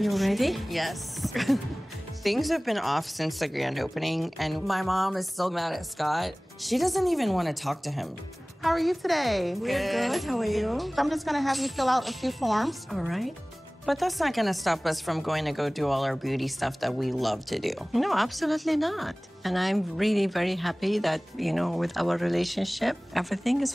You ready? Yes. Things have been off since the grand opening, and my mom is still mad at Scott. She doesn't even want to talk to him. How are you today? We're good. How are you? I'm just gonna have you fill out a few forms. All right. But that's not going to stop us from going to go do all our beauty stuff that we love to do. No, absolutely not. And I'm really very happy that, you know, with our relationship, everything is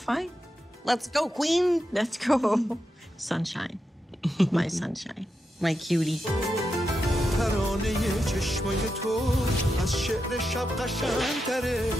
fine. Let's go, queen. Let's go. sunshine. My sunshine My cutie. ترانه چشمای تو از شعر شب قشنگتره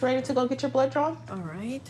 Ready to go get your blood drawn? All right.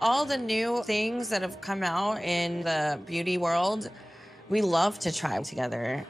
All the new things that have come out in the beauty world, we love to try together.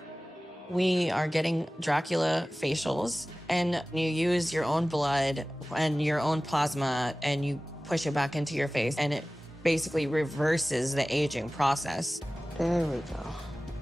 We are getting Dracula facials, and you use your own blood and your own plasma, and you push it back into your face, and it basically reverses the aging process. There we go.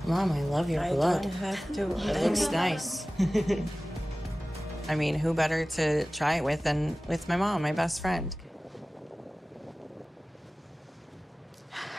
Mom, I love your I blood. don't have to. It looks nice. I mean, who better to try it with than with my mom, my best friend?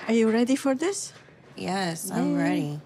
Are you ready for this? Yes, I'm ready.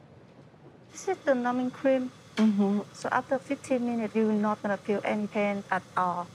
This is the numbing cream. Mm-hmm. So after 15 minutes, you will not gonna feel any pain at all.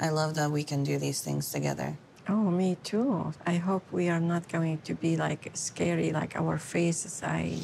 I love that we can do these things together. Oh, me too. I hope we are not going to be like scary, like our faces. I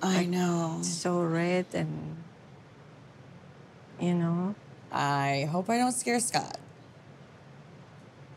I know. so red and you know, I hope I don't scare Scott.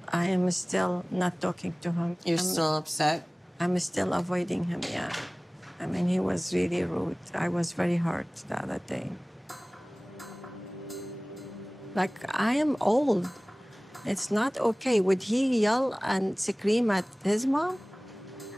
I am still not talking to him. You're I'm, still upset? I'm still avoiding him. Yeah. I mean, he was really rude. I was very hurt the other day. Like I am old. It's not okay. Would he yell and scream at his mom?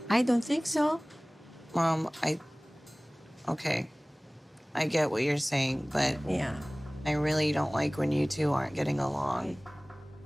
I don't think so. Mom, I. Okay. I get what you're saying, but Yeah. I really don't like when you two aren't getting along.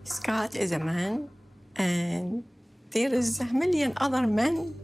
Scott is a man, and there is a million other men,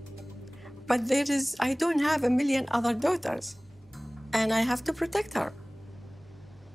but there is, I don't have a million other daughters, and I have to protect her.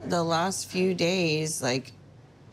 The last few days, like,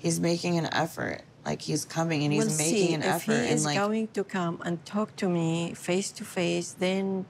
he's making an effort. Like, he's coming and he's we'll making see an if effort. he and, is like, going to come and talk to me face to face, then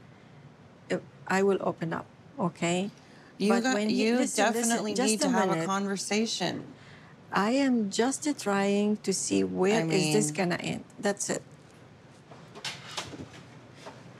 uh, I will open up, okay? you, but got, when he- you listen, listen, definitely just need a to have a conversation. I am just trying to see where is I this gonna end. That's it.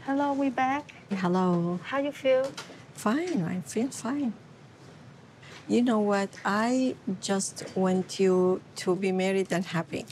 Hello, we back. Hello. How you feel? Fine, I feel fine. You know what? I just want you to be married and happy.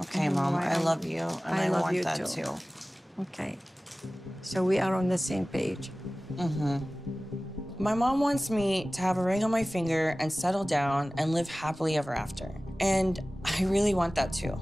Okay, Mhm, Mom, I I- love you, and I I, want you that too. too. Okay. So we are on the same page. My mom wants me to have a ring on my finger and settle down and live happily ever after. And I really want that too.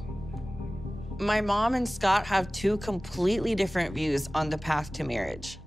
My mom and Scott have two completely different views on the path to marriage.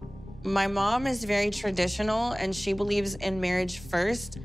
My mom is very traditional and she believes in marriage first.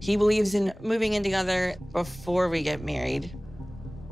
He believes in moving in together before we get married.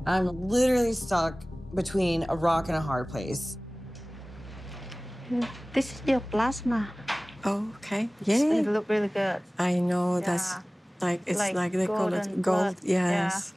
I'm literally stuck between a rock and a hard place. This is your plasma. Oh, okay. It Yeah. look really good. I know that's like it's like, Like they call it golden gold. blood. Yeah. Yes.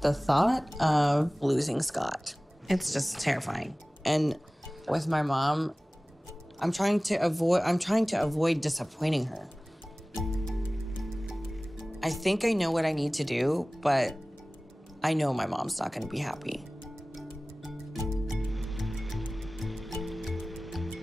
the thought of losing Scott. It's just terrifying. And with my mom, I'm trying to avoid I'm trying to avoid disappointing her. I think I know what I need to do, but I know my mom's not going to be happy.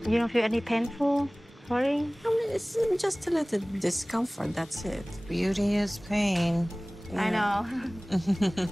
You don't feel any painful, worrying? I mean, it's just a little discomfort. That's it. Beauty is pain. I know.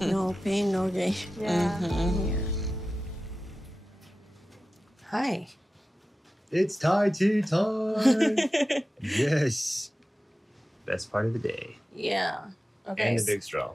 No pain, no gain. yeah. Yeah. Hi. It's Thai tea time. yes. Best part of the day. Yeah. Okay. And the big straw.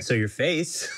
So your face,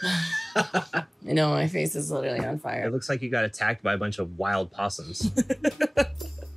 I know my face is literally on fire. it looks like you got attacked by a bunch of wild possums.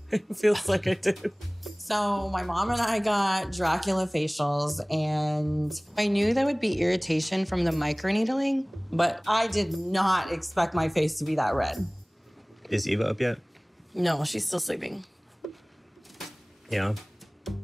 It feels like I did. So my mom and I got Dracula facials, and I knew there would be irritation from the microneedling, but I did not expect my face to be that red. Is Eva up yet? No, she's still sleeping. Yeah.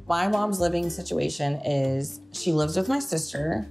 My mom's living situation is she lives with my sister,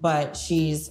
but she's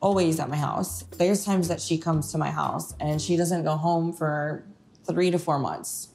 always at my house. There's times that she comes to my house and she doesn't go home for three to four months.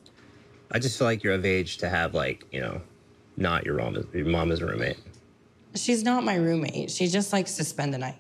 I just feel like you're of age to have like, you know, not your mom your mom as a roommate. She's not my roommate. She just likes to spend the night.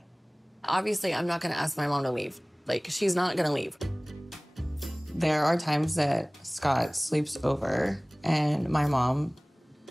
Obviously, I'm not gonna ask my mom to leave. Like, she's not gonna leave. There are times that Scott sleeps over and my mom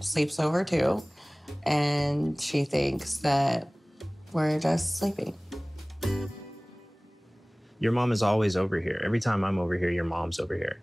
sleeps over too. And she thinks that we're just sleeping. Your mom is always over here. Every time I'm over here, your mom's over here.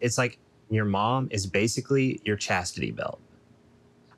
It's like your mom is basically your chastity belt.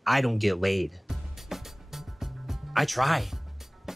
I don't get laid. I try.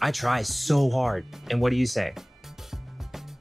I try so hard. And what do you say?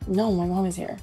No, my mom is here.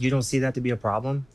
You don't see that to be a problem?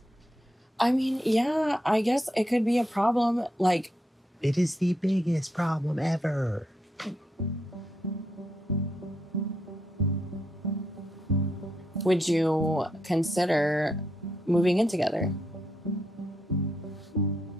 I mean, yeah, I guess it could be a problem. Like, It is the biggest problem ever. would you consider moving in together?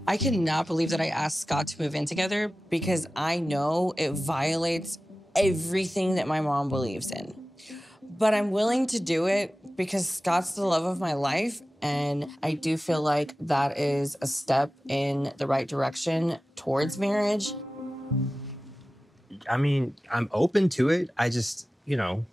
I cannot believe that I asked Scott to move in together because I know it violates everything that my mom believes in. But I'm willing to do it because Scott's the love of my life. And I do feel like that is a step in the right direction towards marriage. I mean, I'm open to it. I just, you know,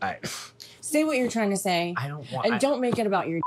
I Say what you're trying to say. I don't want and I- don't make it about your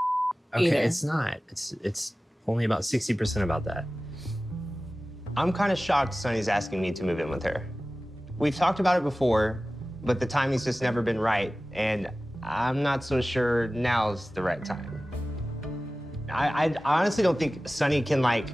Okay, either. it's not. It's it's only about 60% about that. I'm kind of shocked Sunnie's asking me to move in with her. We've talked about it before, but the timing's just never been right, and I'm not so sure now's the right time. I, I honestly don't think Sunnie can like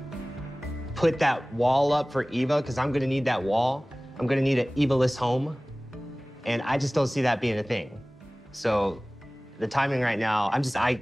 put that wall up for Eva because I'm gonna need that wall. I'm gonna need an Eva-less home, and I just don't see that being a thing. So, the timing right now, I'm just I,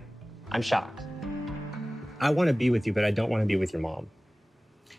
I'm shocked. I want to be with you, but I don't want to be with your mom.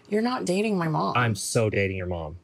You're not dating my mom. I'm so dating your mom.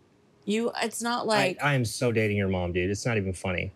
You it's not like I, I am so dating your mom, dude. It's not even funny.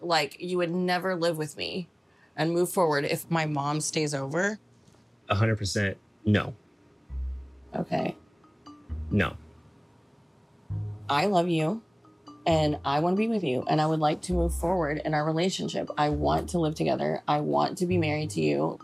like you would never live with me and move forward if my mom stays over. 100% no. Okay. No. I love you and I want to be with you and I would like to move forward in our relationship. I want to live together. I want to be married to you.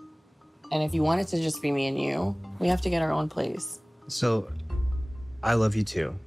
And if you want it to just be me and you, we have to get our own place. So, I love you too.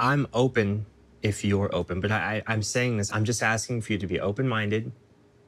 I'm open if you're open, but I, I, I'm saying this, I'm just asking for you to be open minded,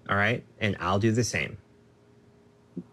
all right? And I'll do the same.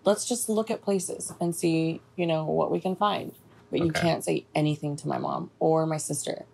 Let's just look at places and see, you know, what we can find. But you Okay. can't say anything to my mom or my sister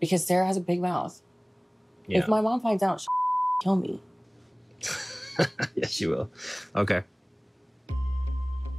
because Sarah has a big mouth. Yeah. If my mom finds out, she'll kill me. yes, she will. Okay.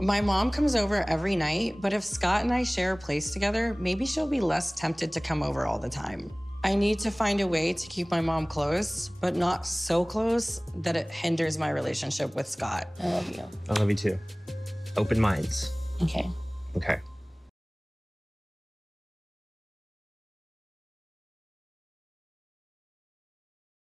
My mom comes over every night, but if Scott and I share a place together, maybe she'll be less tempted to come over all the time. I need to find a way to keep my mom close, but not so close that it hinders my relationship with Scott. I love you. I love you too. Open minds. Okay. Okay.